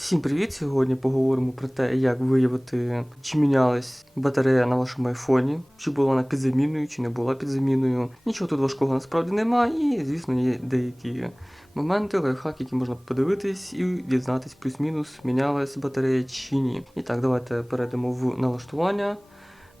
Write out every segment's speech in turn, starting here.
Всім привіт! Сьогодні поговоримо про те, як виявити, чи мінялась батарея на вашому айфоні, чи була вона під заміною, чи не була під заміною. Нічого тут важкого насправді немає, і, звісно, є деякі моменти, лайфхаки, які можна подивитись і дізнатись плюс-мінус, мінялась батарея чи ні. І так, давайте перейдемо в налаштування,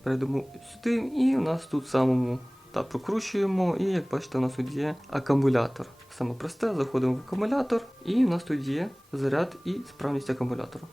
перейдемо сюди, і у нас тут самому та прокручуємо, і як бачите, у нас тут є акумулятор. Саме просте, заходимо в акумулятор, і у нас тут є заряд і справність акумулятора.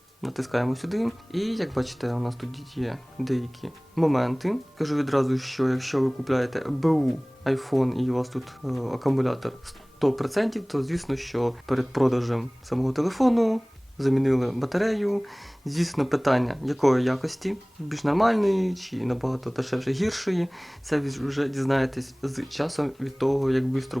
Натискаємо сюди, і як бачите, у нас тут є деякі моменти. Кажу відразу, що якщо ви купляєте БУ iPhone і у вас тут е, акумулятор 100%, то звісно, що перед продажем самого телефону замінили батарею. Звісно, питання якої якості, більш нормальної чи набагато дешевше гіршої. Це ви вже дізнаєтесь з часом від того, як швидко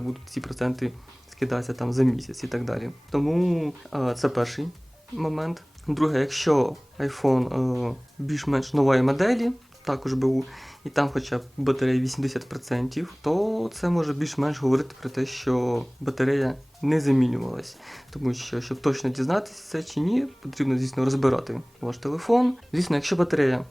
будуть ці проценти скидатися там за місяць і так далі. Тому е, це перший момент. Друге, якщо iPhone е, більш-менш нової моделі, також БУ, і там хоча б батарея 80%, то це може більш-менш говорити про те, що батарея не замінювалась. Тому що, щоб точно дізнатися це чи ні, потрібно, звісно, розбирати ваш телефон. Звісно, якщо батарея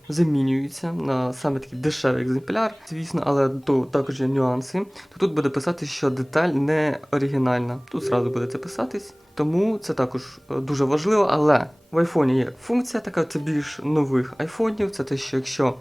замінюється на саме такий дешевий екземпляр, звісно, але то також є нюанси, то тут буде писати, що деталь не оригінальна. Тут зразу буде це писатись. Тому це також е, дуже важливо, але в айфоні є функція така, це більш нових айфонів. Це те, що якщо е,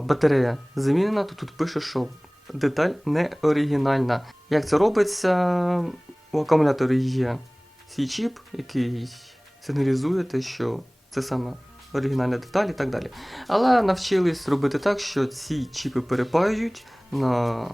батарея замінена, то тут пише, що деталь не оригінальна. Як це робиться? У акумуляторі є свій чіп, який сигналізує те, що це саме оригінальна деталь і так далі. Але навчились робити так, що ці чіпи перепаюють на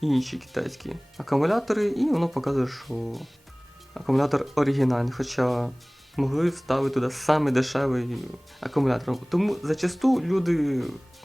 інші китайські акумулятори, і воно показує, що акумулятор оригінальний, хоча могли вставити туди саме дешевий акумулятор. Тому зачасту люди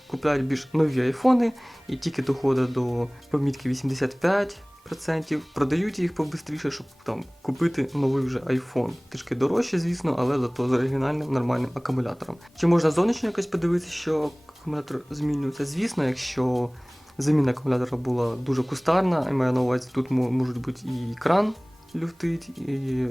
купляють більш нові айфони і тільки доходить до помітки 85%, продають їх побистріше, щоб там купити новий вже iPhone. Трішки дорожче, звісно, але зато з оригінальним нормальним акумулятором. Чи можна зовнішньо якось подивитися, що акумулятор змінюється? Звісно, якщо заміна акумулятора була дуже кустарна, я маю на увазі, тут можуть бути і екран люфтить, і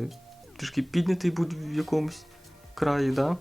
трішки піднятий будь в якомусь краї, да?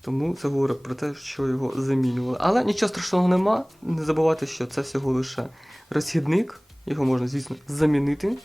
Тому це говорить про те, що його замінювали. Але нічого страшного нема. Не забувайте, що це всього лише розхідник, його можна, звісно, замінити,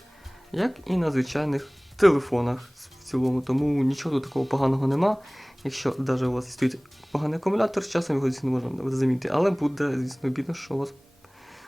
як і на звичайних телефонах в цілому. Тому нічого тут такого поганого нема. Якщо навіть у вас стоїть поганий акумулятор, з часом його, звісно, можна замінити. Але буде, звісно, бідно, що у вас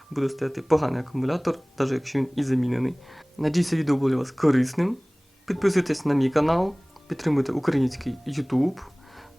буде стояти поганий акумулятор, навіть якщо він і замінений. Надіюся, відео було для вас корисним. Підписуйтесь на мій канал, підтримуйте український YouTube.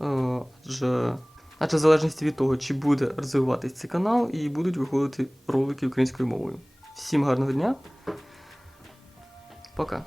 Е, Адже, адже в залежності від того, чи буде розвиватись цей канал, і будуть виходити ролики українською мовою. Всім гарного дня. Пока.